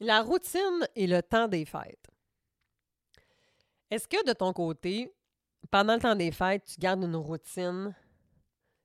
La routine et le temps des fêtes. Est-ce que de ton côté, pendant le temps des fêtes, tu gardes une routine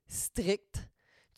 stricte,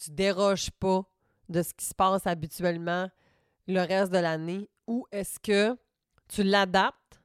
tu déroges pas de ce qui se passe habituellement le reste de l'année, ou est-ce que tu l'adaptes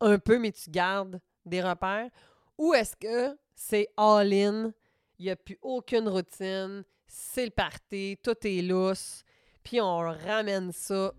un peu, mais tu gardes des repères, ou est-ce que c'est all-in, il n'y a plus aucune routine, c'est le party, tout est lousse, puis on ramène ça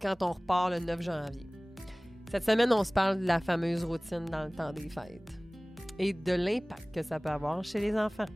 quand on repart le 9 janvier. Cette semaine, on se parle de la fameuse routine dans le temps des fêtes et de l'impact que ça peut avoir chez les enfants.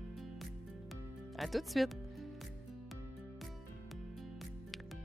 À tout de suite!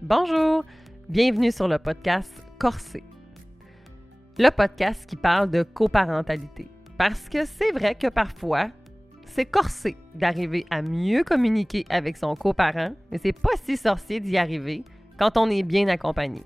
Bonjour! Bienvenue sur le podcast Corsé. Le podcast qui parle de coparentalité. Parce que c'est vrai que parfois, c'est corsé d'arriver à mieux communiquer avec son coparent, mais c'est pas si sorcier d'y arriver quand on est bien accompagné.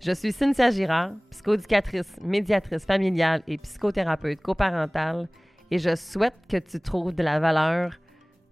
Je suis Cynthia Girard, psychoéducatrice, médiatrice familiale et psychothérapeute coparentale, et je souhaite que tu trouves de la valeur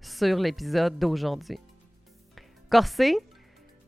sur l'épisode d'aujourd'hui. Corsé,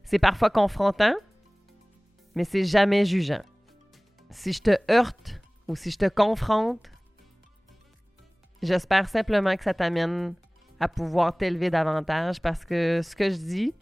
c'est parfois confrontant, mais c'est jamais jugeant. Si je te heurte ou si je te confronte, J'espère simplement que ça t'amène à pouvoir t'élever davantage parce que ce que je dis,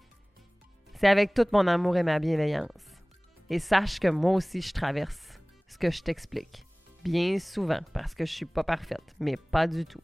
c'est avec tout mon amour et ma bienveillance. Et sache que moi aussi, je traverse ce que je t'explique. Bien souvent, parce que je suis pas parfaite, mais pas du tout.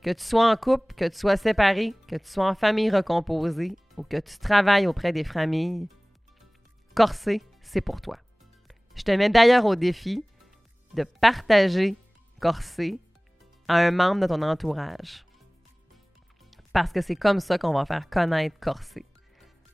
Que tu sois en couple, que tu sois séparé, que tu sois en famille recomposée ou que tu travailles auprès des familles, Corsé, c'est pour toi. Je te mets d'ailleurs au défi de partager Corsé à un membre de ton entourage. Parce que c'est comme ça qu'on va faire connaître Corsé.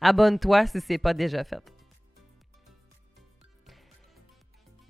Abonne-toi si ce n'est pas déjà fait.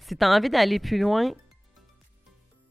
Si tu as envie d'aller plus loin,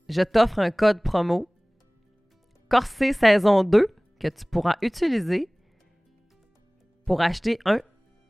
je t'offre un code promo Corsé saison 2 que tu pourras utiliser pour acheter un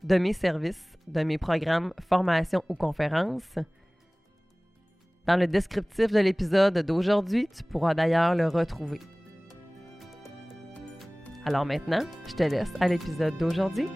de mes services, de mes programmes, formation ou conférences dans le descriptif de l'épisode d'aujourd'hui, tu pourras d'ailleurs le retrouver. Alors maintenant, je te laisse à l'épisode d'aujourd'hui.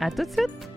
À tout de suite!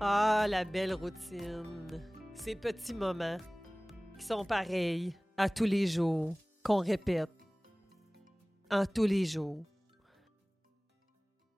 Ah, la belle routine. Ces petits moments qui sont pareils à tous les jours, qu'on répète en tous les jours.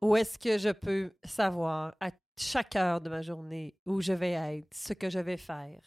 Où est-ce que je peux savoir à chaque heure de ma journée où je vais être, ce que je vais faire?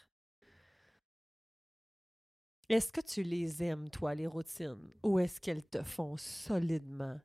Est-ce que tu les aimes, toi, les routines, ou est-ce qu'elles te font solidement?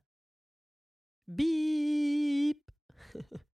Bip!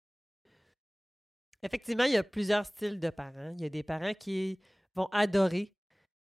Effectivement, il y a plusieurs styles de parents. Il y a des parents qui vont adorer,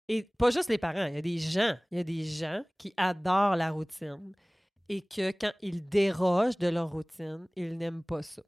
et pas juste les parents, il y a des gens, il y a des gens qui adorent la routine et que quand ils dérogent de leur routine, ils n'aiment pas ça.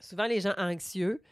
Souvent, les gens anxieux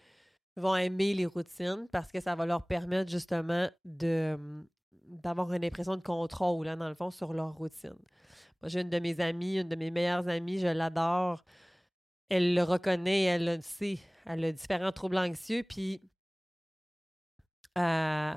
vont aimer les routines parce que ça va leur permettre justement de d'avoir une impression de contrôle, là, dans le fond, sur leur routine. Moi, j'ai une de mes amies, une de mes meilleures amies, je l'adore. Elle le reconnaît, elle le sait. Elle a différents troubles anxieux, puis euh,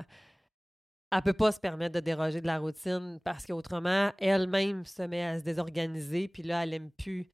elle peut pas se permettre de déroger de la routine parce qu'autrement, elle-même se met à se désorganiser, puis là, elle aime plus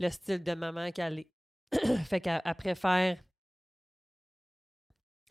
le style de maman qu'elle est. fait qu'elle préfère.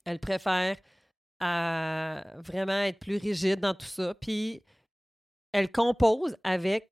Elle préfère à vraiment être plus rigide dans tout ça. Puis elle compose avec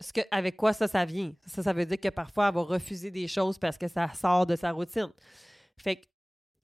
ce que, avec quoi ça, ça vient. Ça, ça veut dire que parfois, elle va refuser des choses parce que ça sort de sa routine. Fait que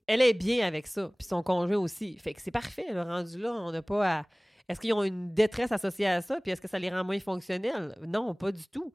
elle est bien avec ça, puis son conjoint aussi. Fait que c'est parfait, le rendu là, on n'a pas à... Est-ce qu'ils ont une détresse associée à ça, puis est-ce que ça les rend moins fonctionnels? Non, pas du tout.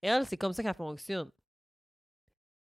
Elle, c'est comme ça qu'elle fonctionne.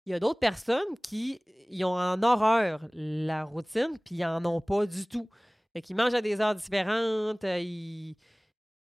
Il y a d'autres personnes qui ont en horreur la routine, puis ils en ont pas du tout. Fait mangent à des heures différentes, euh, ils,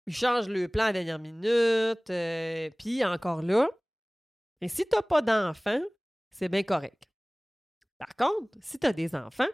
changent le plan à la dernière minute, euh, puis encore là. Et si tu n'as pas d'enfant, c'est bien correct. Par contre, si tu as des enfants,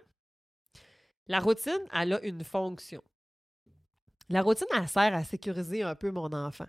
la routine, elle a une fonction. La routine, elle sert à sécuriser un peu mon enfant.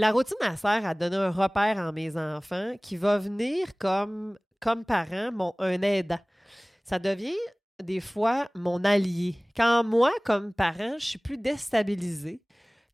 La routine, elle sert à donner un repère à mes enfants qui va venir comme, comme parent, mon, un aidant. Ça devient des fois mon allié. Quand moi, comme parent, je suis plus déstabilisée,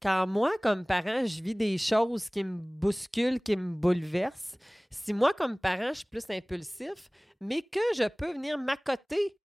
quand moi, comme parent, je vis des choses qui me bousculent, qui me bouleversent, si moi, comme parent, je suis plus impulsif, mais que je peux venir m'accoter,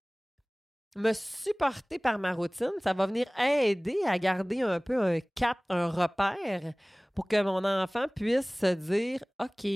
me supporter par ma routine, ça va venir aider à garder un peu un cap, un repère que mon enfant puisse se dire OK,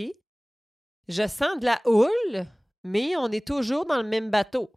je sens de la houle, mais on est toujours dans le même bateau.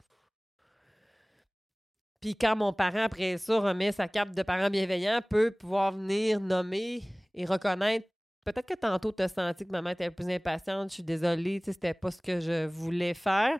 Puis quand mon parent, après ça, remet sa cape de parent bienveillant, peut pouvoir venir nommer et reconnaître peut-être que tantôt, tu as senti que maman était plus impatiente, je suis désolée, c'était pas ce que je voulais faire.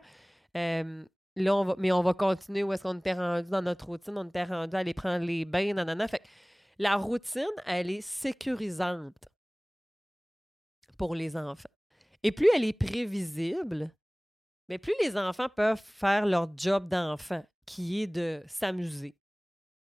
Là, mais on va continuer où est-ce qu'on était rendu dans notre routine, on était rendu à aller prendre les bains, nanana. Fait la routine, elle est sécurisante pour les enfants. Et plus elle est prévisible, mais plus les enfants peuvent faire leur job d'enfant, qui est de s'amuser.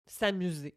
S'amuser.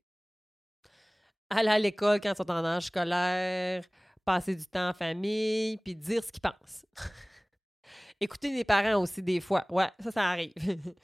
Aller à l'école quand ils sont en âge scolaire, passer du temps en famille, puis dire ce qu'ils pensent. Écouter les parents aussi des fois. Ouais, ça, ça arrive.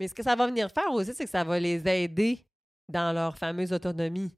Mais ce que ça va venir faire aussi, c'est que ça va les aider dans leur fameuse autonomie.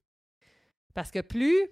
Parce que plus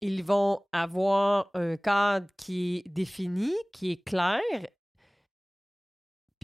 ils vont avoir un cadre qui est défini, qui est clair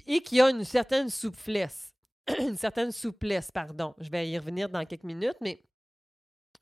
et qui a une certaine souplesse. une certaine souplesse, pardon. Je vais y revenir dans quelques minutes, mais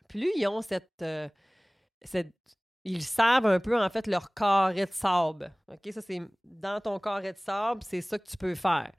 plus ils ont cette, euh, cette ils savent un peu, en fait, leur carré de sable. OK? Ça, c'est dans ton carré de sable, c'est ça que tu peux faire.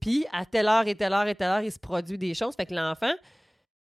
Puis, à telle heure et telle heure et telle heure, il se produit des choses. Fait que l'enfant,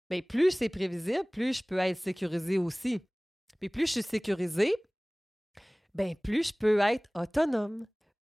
bien, plus c'est prévisible, plus je peux être sécurisé aussi. Puis, plus je suis sécurisé, bien, plus je peux être autonome.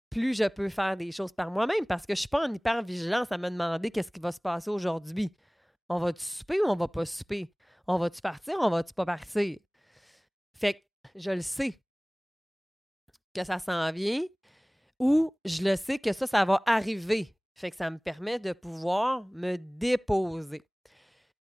Plus je peux faire des choses par moi-même parce que je suis pas en hyper-vigilance à me demander qu'est-ce qui va se passer aujourd'hui. On va-tu souper ou on va pas souper? On va-tu partir ou on va-tu pas partir? Fait que je le sais que ça s'en vient ou je le sais que ça, ça va arriver. Fait que ça me permet de pouvoir me déposer.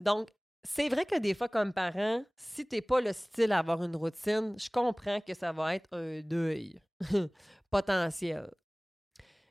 Donc, c'est vrai que des fois, comme parent, si tu n'es pas le style à avoir une routine, je comprends que ça va être un deuil potentiel.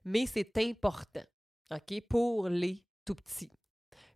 Mais c'est important, OK, pour les tout petits.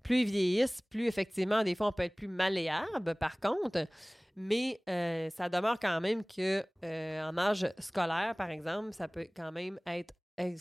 Plus ils vieillissent, plus effectivement, des fois, on peut être plus malléable. Par contre, mais euh, ça demeure quand même que euh, en âge scolaire, par exemple, ça peut quand même être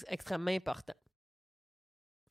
extrêmement important.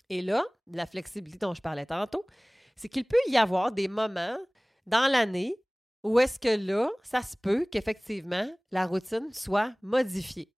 Et là, la flexibilité dont je parlais tantôt, c'est qu'il peut y avoir des moments dans l'année où est-ce que là, ça se peut qu'effectivement, la routine soit modifiée.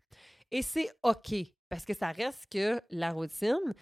Et c'est OK, parce que ça reste que la routine,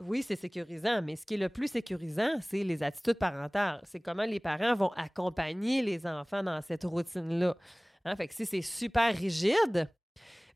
oui, c'est sécurisant, mais ce qui est le plus sécurisant, c'est les attitudes parentales. C'est comment les parents vont accompagner les enfants dans cette routine-là. Hein? Fait que si c'est super rigide,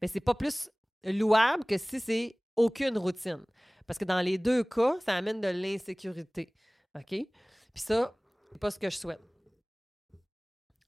mais c'est pas plus louable que si c'est aucune routine. Parce que dans les deux cas, ça amène de l'insécurité. OK? Puis ça, c'est pas ce que je souhaite.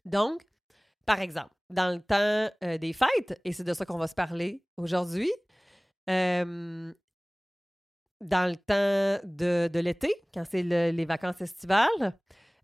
Donc, par exemple, dans le temps euh, des fêtes, et c'est de ça qu'on va se parler aujourd'hui, euh, dans le temps de, l'été, quand c'est les vacances estivales,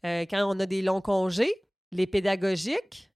euh, quand on a des longs congés, les pédagogiques.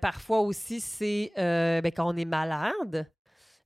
Parfois aussi, c'est ben, quand on est malade.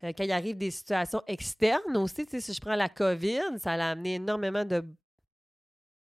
quand il arrive des situations externes aussi, si je prends la COVID, ça a amené énormément de,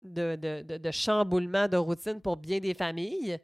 de, de, de chamboulements de routine pour bien des familles.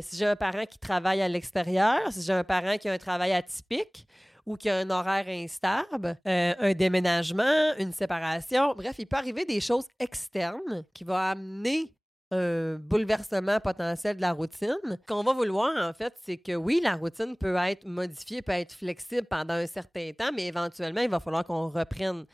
si j'ai un parent qui travaille à l'extérieur, si j'ai un parent qui a un travail atypique, ou qu'il y a un horaire instable, euh, un déménagement, une séparation. Bref, il peut arriver des choses externes qui vont amener un bouleversement potentiel de la routine. Ce qu'on va vouloir, en fait, c'est que oui, la routine peut être modifiée, peut être flexible pendant un certain temps, mais éventuellement, il va falloir qu'on reprenne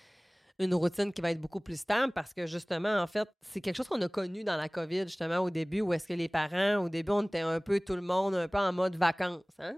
une routine qui va être beaucoup plus stable parce que justement, en fait, c'est quelque chose qu'on a connu dans la COVID, justement, au début, où est-ce que les parents, au début, on était un peu tout le monde, un peu en mode vacances. Hein?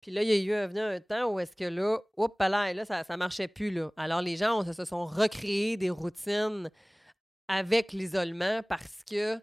Puis là, il y a eu venu un temps où est-ce que là, hop là, là, ça, ça marchait plus. Alors, les gens se sont recréés des routines avec l'isolement parce que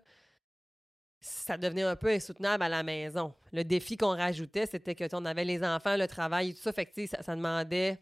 ça devenait un peu insoutenable à la maison. Le défi qu'on rajoutait, c'était que on avait les enfants, le travail tout ça. Fait que ça demandait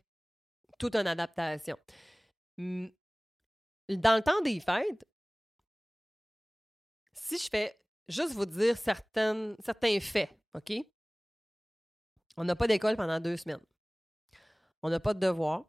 toute une adaptation. Dans le temps des fêtes, si je fais juste vous dire certaines, certains faits, OK? On n'a pas d'école pendant deux semaines. On n'a pas de devoir.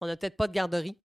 On n'a peut-être pas de garderie.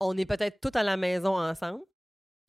On est peut-être tous à la maison ensemble.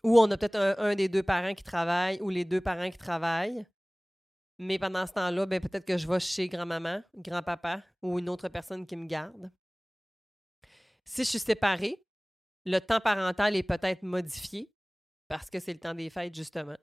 Ou on a peut-être un, des deux parents qui travaille ou les deux parents qui travaillent. Mais pendant ce temps-là, ben, peut-être que je vais chez grand-maman, grand-papa ou une autre personne qui me garde. Si je suis séparée, le temps parental est peut-être modifié parce que c'est le temps des fêtes, justement.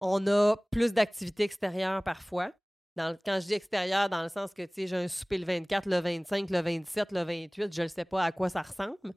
On a plus d'activités extérieures parfois. Quand je dis extérieur, dans le sens que, j'ai un souper le 24, le 25, le 27, le 28, je ne sais pas à quoi ça ressemble.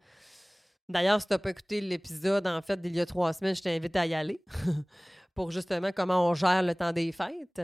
D'ailleurs, si tu n'as pas écouté l'épisode, en fait, d'il y a trois semaines, je t'invite à y aller pour justement comment on gère le temps des fêtes.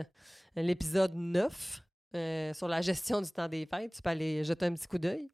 L'épisode 9 euh, sur la gestion du temps des fêtes, tu peux aller jeter un petit coup d'œil.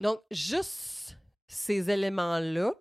Donc, juste ces éléments-là,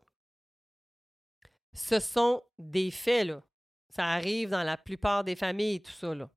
ce sont des faits, là. Ça arrive dans la plupart des familles, tout ça, là.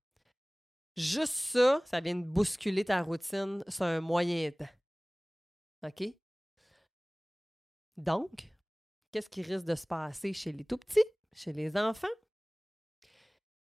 Juste ça, ça vient de bousculer ta routine sur un moyen temps. OK? Donc, qu'est-ce qui risque de se passer chez les tout petits, chez les enfants?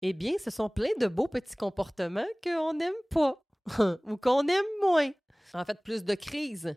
Eh bien, ce sont plein de beaux petits comportements qu'on n'aime pas ou qu'on aime moins. En fait, plus de crise,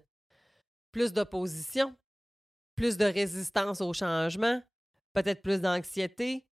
plus d'opposition, plus de résistance au changement, peut-être plus d'anxiété,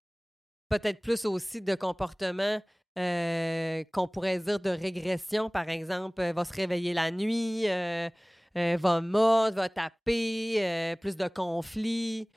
peut-être plus aussi de comportements euh, qu'on pourrait dire de régression, par exemple, va se réveiller la nuit, euh, euh, va mordre, va taper, plus de conflits.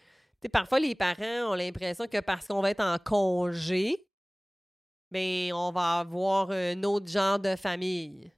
parfois, les parents ont l'impression que parce qu'on va être en congé, ben, on va avoir un autre genre de famille.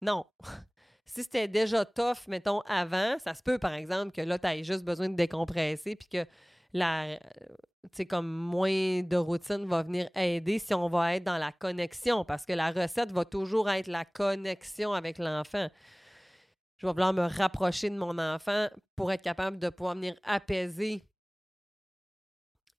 Non. si c'était déjà tough, mettons, avant, ça se peut, par exemple, que là, tu aies juste besoin de décompresser, puis que la, tu comme moins de routine va venir aider si on va être dans la connexion, parce que la recette va toujours être la connexion avec l'enfant. Je vais vouloir me rapprocher de mon enfant pour être capable de pouvoir venir apaiser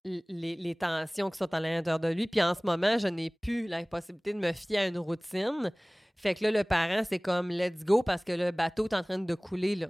les, tensions qui sont à l'intérieur de lui. Puis en ce moment, je n'ai plus la possibilité de me fier à une routine. Fait que là, le parent, c'est comme let's go parce que le bateau est en train de couler, là.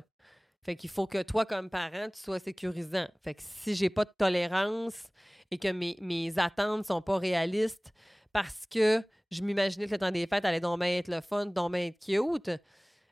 Fait qu'il faut que toi, comme parent, tu sois sécurisant. Fait que si j'ai pas de tolérance et que mes, mes attentes sont pas réalistes parce que je m'imaginais que le temps des fêtes allait donc bien être le fun, donc bien être cute,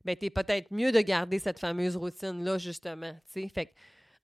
ben t'es peut-être mieux de garder cette fameuse routine-là, justement, tu. Fait que,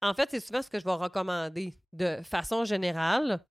en fait, c'est souvent ce que je vais recommander. De façon générale,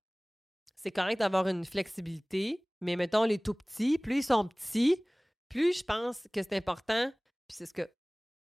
c'est correct d'avoir une flexibilité, mais mettons les tout petits, plus ils sont petits, plus je pense que c'est important, puis c'est ce que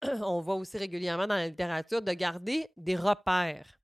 on voit aussi régulièrement dans la littérature, de garder des repères.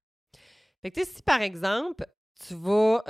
Fait que, si par exemple, tu vas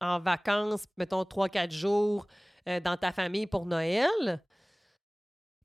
en vacances, mettons 3-4 jours euh, dans ta famille pour Noël,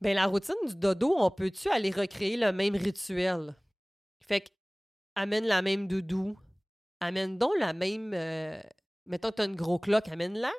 bien, la routine du dodo, on peut-tu aller recréer le même rituel? Fait que, amène la même doudou, amène donc la même. Euh, mettons que tu as une gros cloque, amène-la.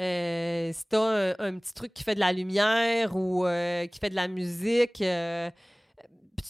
Euh, si tu as un, petit truc qui fait de la lumière ou euh, qui fait de la musique, euh,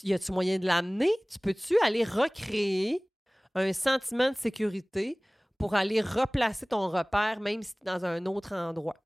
y a-tu moyen de l'amener? Tu peux-tu aller recréer un sentiment de sécurité pour aller replacer ton repère, même si tu es dans un autre endroit?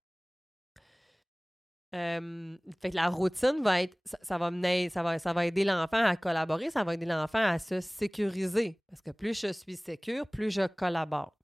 Fait que la routine va être, ça, va mener, ça va, ça va aider l'enfant à collaborer, ça va aider l'enfant à se sécuriser. Parce que plus je suis sécure, plus je collabore.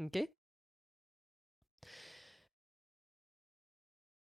OK?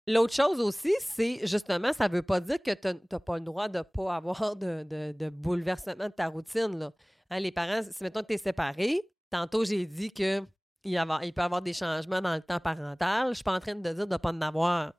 L'autre chose aussi, c'est justement, ça ne veut pas dire que tu n'as pas le droit de ne pas avoir de, bouleversement de ta routine. Là. Hein, les parents, si mettons que tu es séparé, tantôt j'ai dit qu'il il peut y avoir des changements dans le temps parental. Je ne suis pas en train de dire de ne pas en avoir.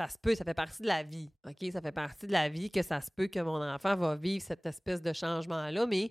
Ça se peut, ça fait partie de la vie. OK? Ça fait partie de la vie que ça se peut que mon enfant va vivre cette espèce de changement-là, mais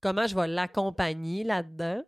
comment je vais l'accompagner là-dedans?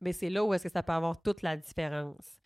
Mais c'est là où est-ce que ça peut avoir toute la différence.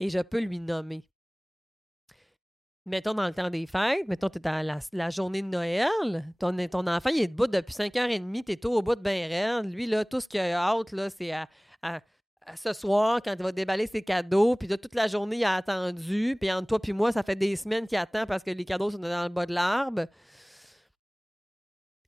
Et je peux lui nommer mettons dans le temps des fêtes, mettons, tu es à la, journée de Noël, ton, ton enfant, il est debout depuis 5h30, tu es tout au bout de ben raide. Lui, là, tout ce qu'il a hâte, là, c'est à, ce soir, quand il va déballer ses cadeaux, puis de toute la journée, il a attendu, puis entre toi puis moi, ça fait des semaines qu'il attend parce que les cadeaux sont dans le bas de l'arbre.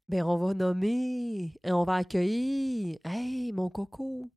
Ben, on va nommer, et on va accueillir. Hey, mon coco,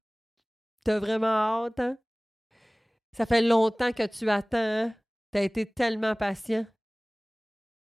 t'as vraiment hâte, hein? Ça fait longtemps que tu attends, hein? T'as été tellement patient.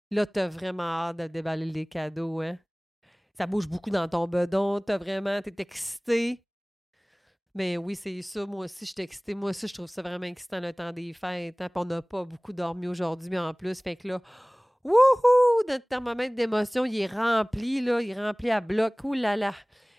Là, t'as vraiment hâte de déballer les cadeaux, hein? Ça bouge beaucoup dans ton bedon, t'as vraiment, t'es excité. Mais oui, c'est ça. Moi aussi, je suis excitée. Moi aussi, je trouve ça vraiment excitant le temps des fêtes. Hein, on n'a pas beaucoup dormi aujourd'hui, mais en plus, fait que là, wouhou! Notre thermomètre d'émotion, il est rempli, là. Il est rempli à bloc. Ouh là là!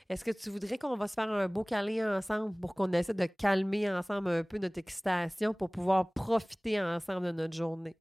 Est-ce que tu voudrais qu'on va se faire un beau câlin ensemble pour qu'on essaie de calmer ensemble un peu notre excitation pour pouvoir profiter ensemble de notre journée?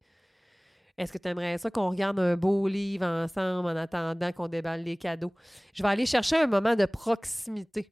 Est-ce que tu aimerais ça qu'on regarde un beau livre ensemble en attendant qu'on déballe les cadeaux? Je vais aller chercher un moment de proximité.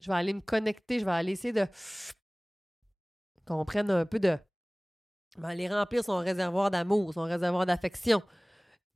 Je vais aller me connecter, je vais aller essayer de qu'on prenne un peu de. Je vais aller remplir son réservoir d'amour, son réservoir d'affection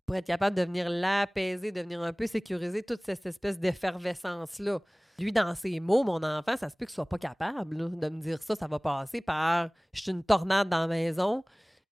pour être capable de venir l'apaiser, de venir un peu sécuriser toute cette espèce d'effervescence-là. Lui, dans ses mots, mon enfant, ça se peut qu'il soit pas capable de me dire ça. Ça va passer par je suis une tornade dans la maison,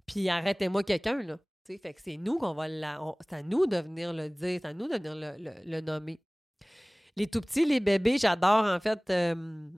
puis arrêtez-moi quelqu'un. Fait c'est nous qu'on va la. C'est à nous de venir le dire, c'est à nous de venir le, nommer. Les tout petits, les bébés, j'adore en fait. Euh,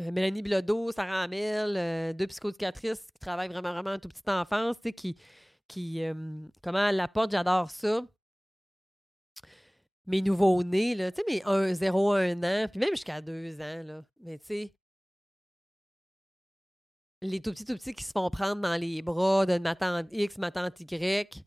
euh, Mélanie Bilodeau, Sarah Hamel, euh, deux psychoéducatrices qui travaillent vraiment, vraiment en toute petite enfance, qui, qui euh, comment elle l'apporte, j'adore ça. Mes nouveaux-nés, là, tu sais, mes 1, 0, 1 an, puis même jusqu'à 2 ans, là. Mais tu sais, les tout petits, tout petits qui se font prendre dans les bras de ma tante X, ma tante Y.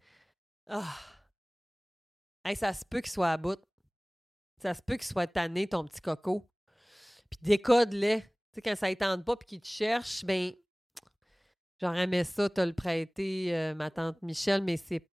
Ah! ça se peut qu'il soit à bout. Ça se peut qu'il soit tanné, ton petit coco. Puis décode-les. Tu sais, quand ça étende pas puis qu'il te cherche, ben J'aurais aimé ça, te le prêter, euh, ma tante Michel, mais c'est.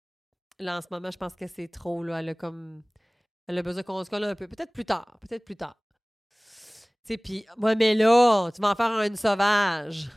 Là, en ce moment, je pense que c'est trop, là. Elle a comme. Elle a besoin qu'on se colle un peu. Peut-être plus tard. Peut-être plus tard. Tu sais, puis. Ouais, mais là, tu vas en faire une sauvage.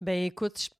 Ben, écoute,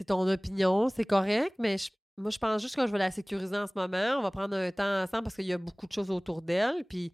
c'est ton opinion, c'est correct, mais moi, je pense juste que je vais la sécuriser en ce moment. On va prendre un temps ensemble parce qu'il y a beaucoup de choses autour d'elle. Puis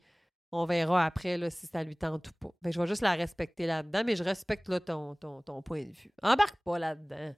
on verra après là, si ça lui tente ou pas. je vais juste la respecter là-dedans, mais je respecte ton, ton point de vue. Embarque pas là-dedans.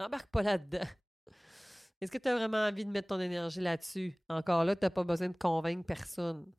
Embarque pas là-dedans. Est-ce que tu as vraiment envie de mettre ton énergie là-dessus? Encore là, tu n'as pas besoin de convaincre personne.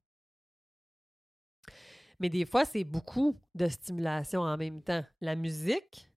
Mais des fois, c'est beaucoup de stimulation en même temps. La musique,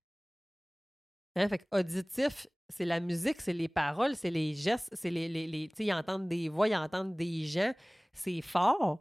hein, fait auditif, c'est la musique, c'est les paroles, c'est les gestes, c'est les. les, les tu sais, ils entendent des voix, ils entendent des gens, c'est fort.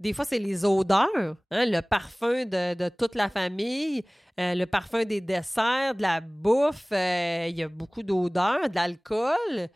Des fois, c'est les odeurs, hein, le parfum de, toute la famille, euh, le parfum des desserts, de la bouffe. Euh, il y a beaucoup d'odeurs, de l'alcool.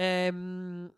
Euh,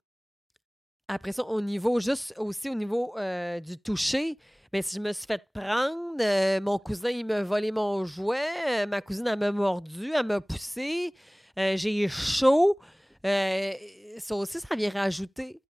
après ça, au niveau, juste aussi au niveau du toucher, mais si je me suis fait prendre, mon cousin, il m'a volé mon jouet, ma cousine, elle m'a mordu, elle m'a poussé, j'ai chaud. ça aussi, ça vient rajouter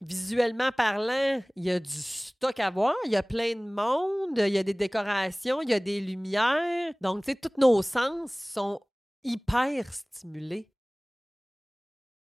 visuellement parlant, il y a du stock à voir, il y a plein de monde, il y a des décorations, il y a des lumières. Donc, tu sais, tous nos sens sont hyper stimulés.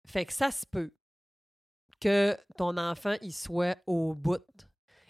Fait que ça se peut que ton enfant y soit au bout.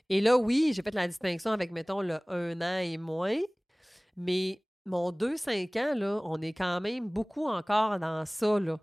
Et là, oui, j'ai fait la distinction avec, mettons, le un an et moins, mais mon 2-5 ans, là, on est quand même beaucoup encore dans ça, là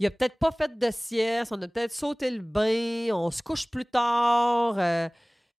il a peut-être pas fait de sieste, on a peut-être sauté le bain, on se couche plus tard. Euh,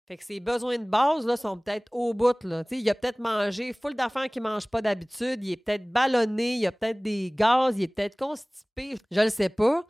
fait que ses besoins de base là, sont peut-être au bout. Là. il a peut-être mangé full d'affaires qu'il ne mange pas d'habitude. Il est peut-être ballonné, il a peut-être des gaz, il est peut-être constipé. Je ne le sais pas.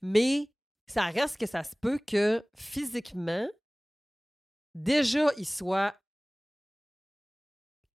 Mais ça reste que ça se peut que physiquement, déjà, il soit.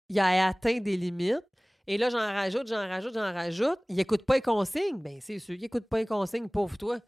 Il a atteint des limites. Et là, j'en rajoute, j'en rajoute, j'en rajoute. Il n'écoute pas les consignes? Bien, c'est sûr, il n'écoute pas les consignes, pauvre toi.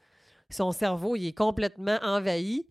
Son cerveau, il est complètement envahi.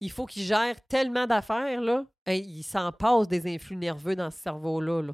Il faut qu'il gère tellement d'affaires, là. il s'en passe des influx nerveux dans ce cerveau-là.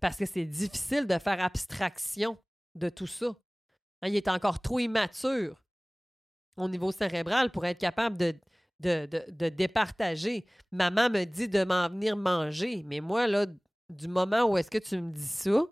Parce que c'est difficile de faire abstraction de tout ça. Hein, il est encore trop immature au niveau cérébral pour être capable de, de, départager. Maman me dit de m'en venir manger, mais moi, là, du moment où est-ce que tu me dis ça,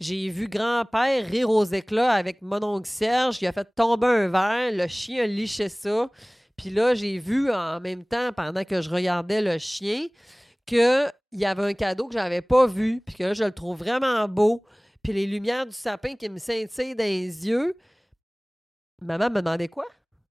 j'ai vu grand-père rire aux éclats avec mon oncle Serge, il a fait tomber un verre, le chien a ça. Puis là, j'ai vu en même temps, pendant que je regardais le chien, qu'il y avait un cadeau que j'avais pas vu, puis que là, je le trouve vraiment beau. Puis les lumières du sapin qui me scintillent dans les yeux. Maman me demandait quoi?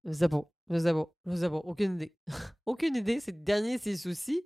Je. Pas. Je sais pas. Aucune idée. Aucune idée. C'est le dernier ses soucis.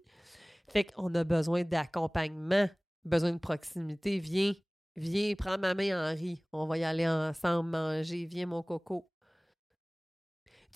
Fait qu'on a besoin d'accompagnement, besoin de proximité. Viens, viens, prends ma main, Henri. On va y aller ensemble manger. Viens, mon coco.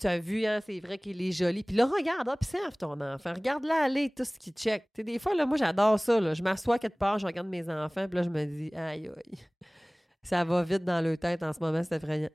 tu as vu, hein, c'est vrai qu'il est joli. Puis là, regarde, observe ton enfant. Regarde-la aller, tout ce qu'il check. Tu sais, des fois, là, moi, j'adore ça. Je m'assois quelque part, je regarde mes enfants, puis là, je me dis, aïe, aïe. Ça va vite dans leur tête en ce moment, c'est effrayant.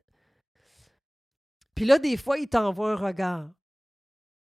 Puis là, des fois, il t'envoie un regard.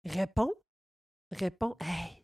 Réponds. Réponds. Hey,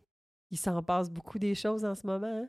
il s'en passe beaucoup des choses en ce moment. Hein?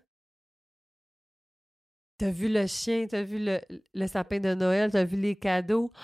T'as vu le chien, t'as vu le, sapin de Noël, t'as vu les cadeaux.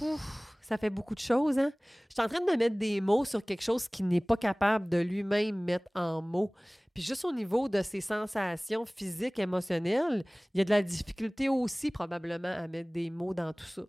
Oh, ça fait beaucoup de choses, hein? Je suis en train de me mettre des mots sur quelque chose qui n'est pas capable de lui-même mettre en mots. Puis juste au niveau de ses sensations physiques, émotionnelles, il y a de la difficulté aussi probablement à mettre des mots dans tout ça.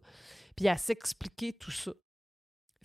Puis à s'expliquer tout ça.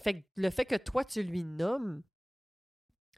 Fait que le fait que toi, tu lui nommes,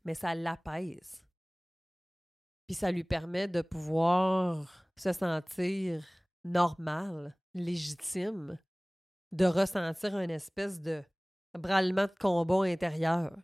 mais ça l'apaise. Puis ça lui permet de pouvoir se sentir normal, légitime, de ressentir une espèce de brâlement de combat intérieur.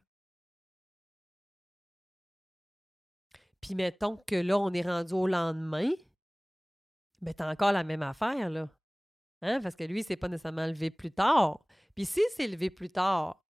Puis mettons que là, on est rendu au lendemain, ben t'as encore la même affaire, là. Hein? Parce que lui, il s'est pas nécessairement levé plus tard. Puis s'il s'est levé plus tard,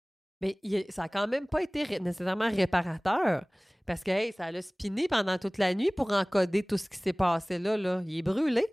mais ben, ça n'a quand même pas été nécessairement réparateur. Parce que hey, ça l'a spiné pendant toute la nuit pour encoder tout ce qui s'est passé là, là. Il est brûlé.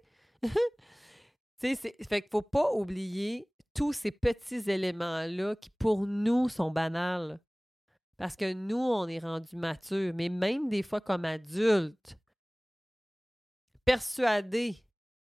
sais, fait qu'il faut pas oublier tous ces petits éléments-là qui, pour nous, sont banals. Parce que nous, on est rendu mature, mais même des fois comme adultes, persuadés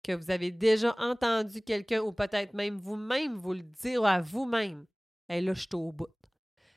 que vous avez déjà entendu quelqu'un ou peut-être même vous-même vous le dire à vous-même. Hé, là, je suis au bout.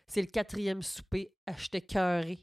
C'est le quatrième souper, acheté cœuré.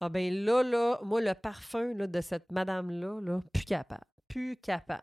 Ah ben là, là, moi, le parfum là, de cette madame-là, là, plus capable. Plus capable.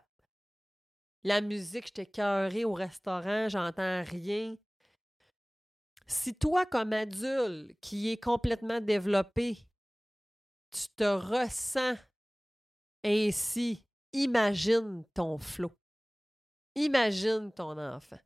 La musique, j'étais cœurée au restaurant, j'entends rien. Si toi, comme adulte qui est complètement développé, tu te ressens ainsi, imagine ton flot. Imagine ton enfant.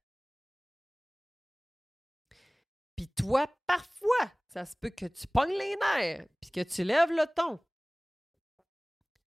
Puis toi, parfois, ça se peut que tu pognes les nerfs, puis que tu lèves le ton,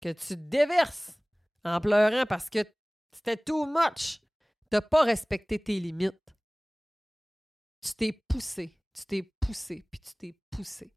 que tu te déverses en pleurant parce que c'était too much. T'as pas respecté tes limites. Tu t'es poussé, tu t'es poussé, puis tu t'es poussé.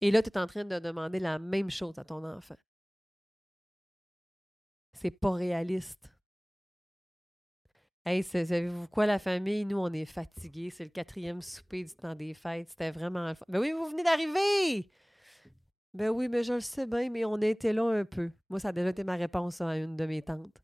Et là, tu es en train de demander la même chose à ton enfant. C'est pas réaliste. Hey, savez-vous quoi, la famille? Nous, on est fatigués. C'est le quatrième souper du temps des fêtes. C'était vraiment Ben oui, vous venez d'arriver! Ben oui, mais je le sais bien, mais on a été là un peu. Moi, ça a déjà été ma réponse à une de mes tantes.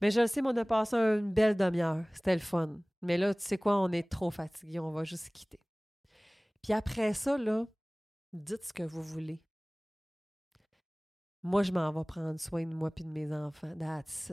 Mais je le sais, mais on a passé une belle demi-heure. C'était le fun. Mais là, tu sais quoi, on est trop fatigués. On va juste quitter. Puis après ça, là, dites ce que vous voulez. Moi, je m'en vais prendre soin de moi et de mes enfants. That's.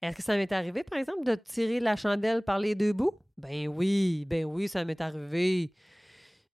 Est-ce que ça m'est arrivé, par exemple, de tirer la chandelle par les deux bouts? Ben oui, ben oui, ça m'est arrivé.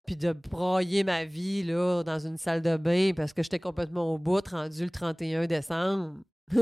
Puis de broyer ma vie là, dans une salle de bain parce que j'étais complètement au bout, rendu le 31 décembre.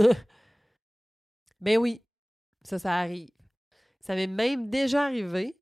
ben oui, ça, ça arrive. Ça m'est même déjà arrivé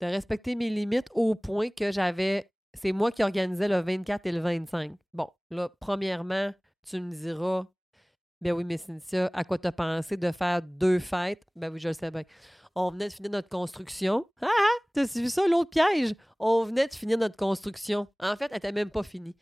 de respecter mes limites au point que j'avais. C'est moi qui organisais le 24 et le 25. Bon, là, premièrement, tu me diras, ben oui, mais Cynthia, à quoi t'as pensé de faire deux fêtes? Ben oui, je le sais bien. On venait de finir notre construction. Ah, ah! T'as vu ça, l'autre piège? On venait de finir notre construction. En fait, elle était même pas finie.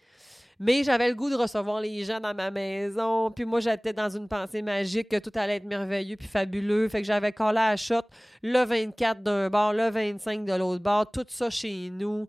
Mais j'avais le goût de recevoir les gens dans ma maison. Puis moi, j'étais dans une pensée magique que tout allait être merveilleux puis fabuleux. Fait que j'avais collé à la shot le 24 d'un bord, le 25 de l'autre bord, tout ça chez nous.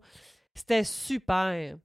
C'était super.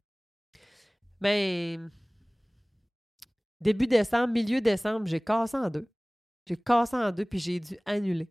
Mais Début décembre, milieu décembre, j'ai cassé en deux. J'ai cassé en deux, puis j'ai dû annuler.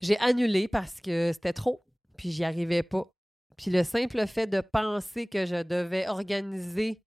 J'ai annulé parce que c'était trop, puis j'y arrivais pas. Puis le simple fait de penser que je devais organiser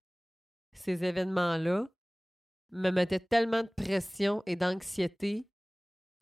ces événements-là me mettait tellement de pression et d'anxiété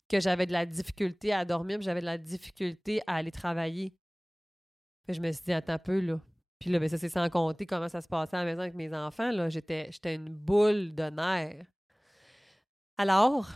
que j'avais de la difficulté à dormir, j'avais de la difficulté à aller travailler. je me suis dit, attends un peu, là. Puis là, ben, ça, c'est sans compter comment ça se passait à la maison avec mes enfants. Là. J'étais, j'étais une boule de nerfs. Alors,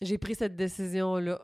j'ai pris cette décision-là.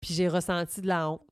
Puis j'ai ressenti de la honte.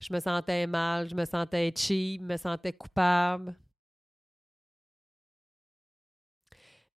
Je me sentais mal, je me sentais cheap, je me sentais coupable.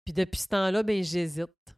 Puis depuis ce temps-là, ben j'hésite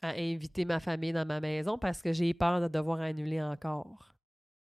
à inviter ma famille dans ma maison parce que j'ai peur de devoir annuler encore.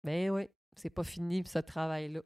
Ben oui, c'est pas fini ce travail-là.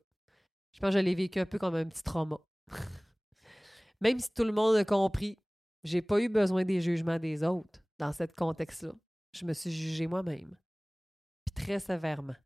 Je pense que je l'ai vécu un peu comme un petit trauma. Même si tout le monde a compris, j'ai pas eu besoin des jugements des autres dans ce contexte-là. Je me suis jugée moi-même. Puis très sévèrement.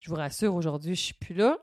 Je vous rassure, aujourd'hui, je suis plus là,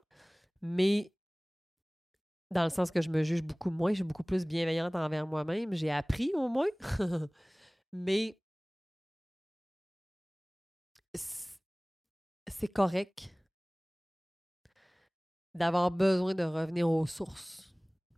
mais dans le sens que je me juge beaucoup moins, je suis beaucoup plus bienveillante envers moi-même. J'ai appris au moins. mais correct d'avoir besoin de revenir aux sources,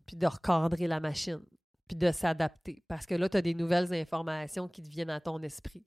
puis de recadrer la machine, puis de s'adapter. Parce que là, tu as des nouvelles informations qui te viennent à ton esprit.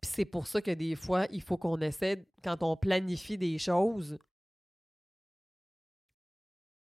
Puis c'est pour ça que des fois, il faut qu'on essaie, quand on planifie des choses.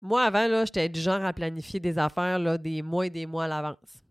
Moi, avant, là, j'étais du genre à planifier des affaires là, des mois et des mois à l'avance.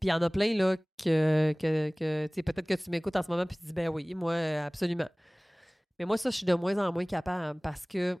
Puis il y en a plein là que, que, que peut-être que tu m'écoutes en ce moment puis tu dis ben oui, moi, absolument. Mais moi, ça, je suis de moins en moins capable parce que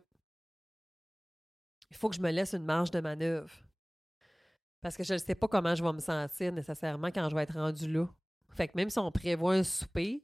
il faut que je me laisse une marge de manœuvre. Parce que je ne sais pas comment je vais me sentir nécessairement quand je vais être rendu là. Fait que même si on prévoit un souper,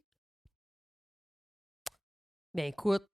ben écoute,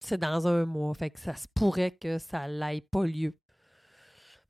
c'est dans un mois. Fait que ça se pourrait que ça n'aille pas lieu.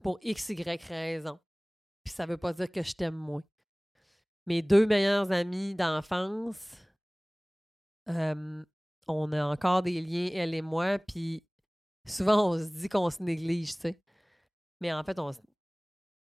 Pour X, Y raison. Puis ça veut pas dire que je t'aime moins. Mes deux meilleurs amis d'enfance, on a encore des liens, elle et moi, puis souvent on se dit qu'on se néglige, tu sais. Mais en fait, on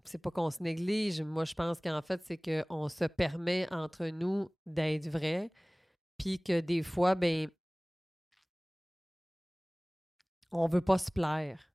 c'est pas qu'on se néglige. Moi, je pense qu'en fait, c'est qu'on se permet entre nous d'être vrai, puis que des fois, ben, on veut pas se plaire.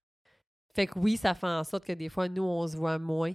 Fait que oui, ça fait en sorte que des fois, nous, on se voit moins.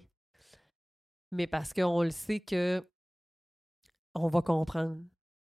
Mais parce qu'on le sait que on va comprendre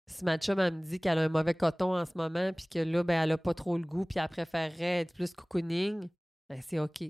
si ma elle me dit qu'elle a un mauvais coton en ce moment, puis que là, ben, elle a pas trop le goût, puis elle préférerait être plus cocooning, ben, c'est OK.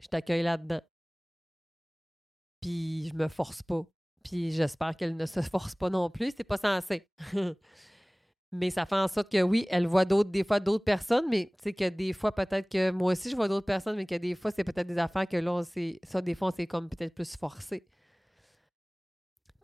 Je t'accueille là-dedans. Puis je me force pas. Puis j'espère qu'elle ne se force pas non plus. C'est pas censé. mais ça fait en sorte que oui, elle voit d'autres, des fois d'autres personnes, mais tu sais que des fois peut-être que moi aussi je vois d'autres personnes, mais que des fois c'est peut-être des affaires que là, c'est ça, des fois c'est comme peut-être plus forcé.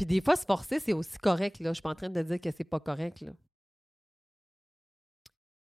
Puis des fois, se forcer, c'est aussi correct. Là. Je suis pas en train de dire que c'est pas correct. Là.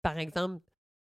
Par exemple,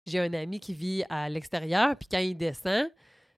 j'ai un ami qui vit à l'extérieur, puis quand il descend,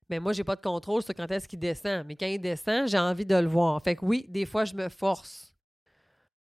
mais ben, moi, j'ai pas de contrôle sur quand est-ce qu'il descend. Mais quand il descend, j'ai envie de le voir. Fait que oui, des fois, je me force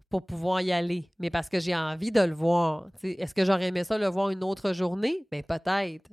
pour pouvoir y aller, mais parce que j'ai envie de le voir. Est-ce que j'aurais aimé ça le voir une autre journée? Bien, peut-être.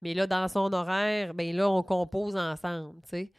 Mais là, dans son horaire, ben là, on compose ensemble. Fait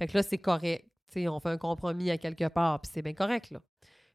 que là, c'est correct on fait un compromis à quelque part, puis c'est bien correct, là.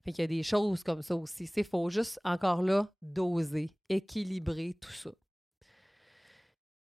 Fait qu'il y a des choses comme ça aussi. Il faut juste, encore là, doser, équilibrer tout ça.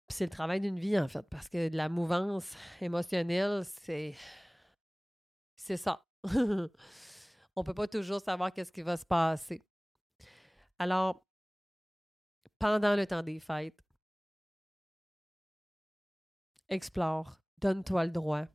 C'est le travail d'une vie, en fait, parce que la mouvance émotionnelle, c'est... C'est ça. On peut pas toujours savoir qu'est-ce qui va se passer. Alors, pendant le temps des fêtes, explore, donne-toi le droit,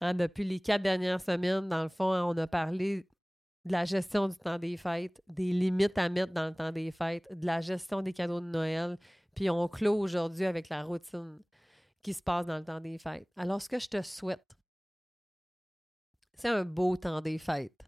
Hein, depuis les quatre dernières semaines, dans le fond, hein, on a parlé de la gestion du temps des fêtes, des limites à mettre dans le temps des fêtes, de la gestion des cadeaux de Noël, puis on clôt aujourd'hui avec la routine qui se passe dans le temps des fêtes. Alors, ce que je te souhaite, c'est un beau temps des fêtes.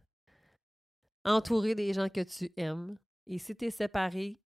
Entourer des gens que tu aimes. Et si tu es séparé,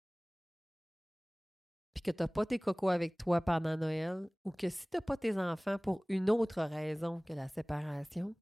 puis que tu n'as pas tes cocos avec toi pendant Noël, ou que si tu n'as pas tes enfants pour une autre raison que la séparation,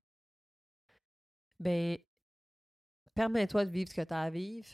ben permets-toi de vivre ce que tu as à vivre,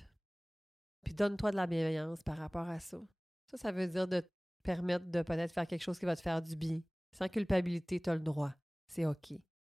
puis donne-toi de la bienveillance par rapport à ça. Ça, ça veut dire de te permettre de peut-être faire quelque chose qui va te faire du bien. Sans culpabilité, tu as le droit. C'est OK.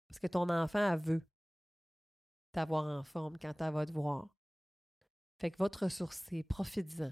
Parce que ton enfant, elle veut t'avoir en forme quand elle va te voir. Fait que votre ressource, c'est profite-en.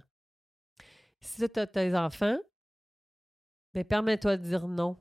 Si tu as tes enfants, ben permets-toi de dire non.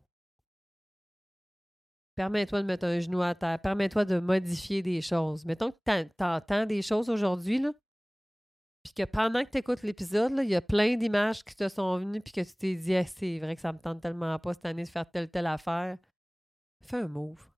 Permets-toi de mettre un genou à terre. Permets-toi de modifier des choses. Mettons que tu entends des choses aujourd'hui, puis que pendant que tu écoutes l'épisode, il y a plein d'images qui te sont venues, puis que tu t'es dit, ah, c'est vrai que ça me tente tellement pas cette année de faire telle, telle affaire. Fais un move.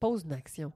Pose une action.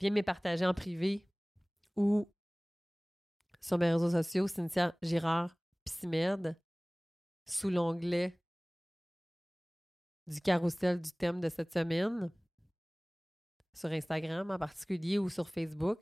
Viens me partager en privé ou sur mes réseaux sociaux, Cynthia Girard Psymed, sous l'onglet du carrousel du thème de cette semaine, sur Instagram en particulier ou sur Facebook.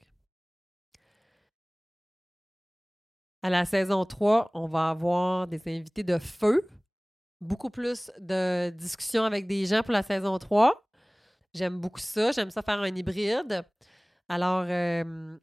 À la saison 3, on va avoir des invités de feu, beaucoup plus de discussions avec des gens pour la saison 3. J'aime beaucoup ça, j'aime ça faire un hybride. Alors, euh,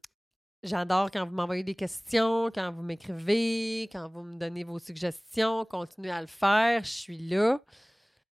j'adore quand vous m'envoyez des questions, quand vous m'écrivez, quand vous me donnez vos suggestions. Continuez à le faire, je suis là.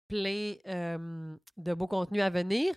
Plein euh, de beaux contenus à venir.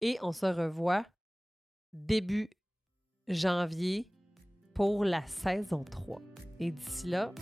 Et on se revoit début janvier pour la saison 3. Et d'ici là,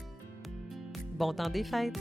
bon temps des fêtes.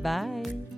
Bye!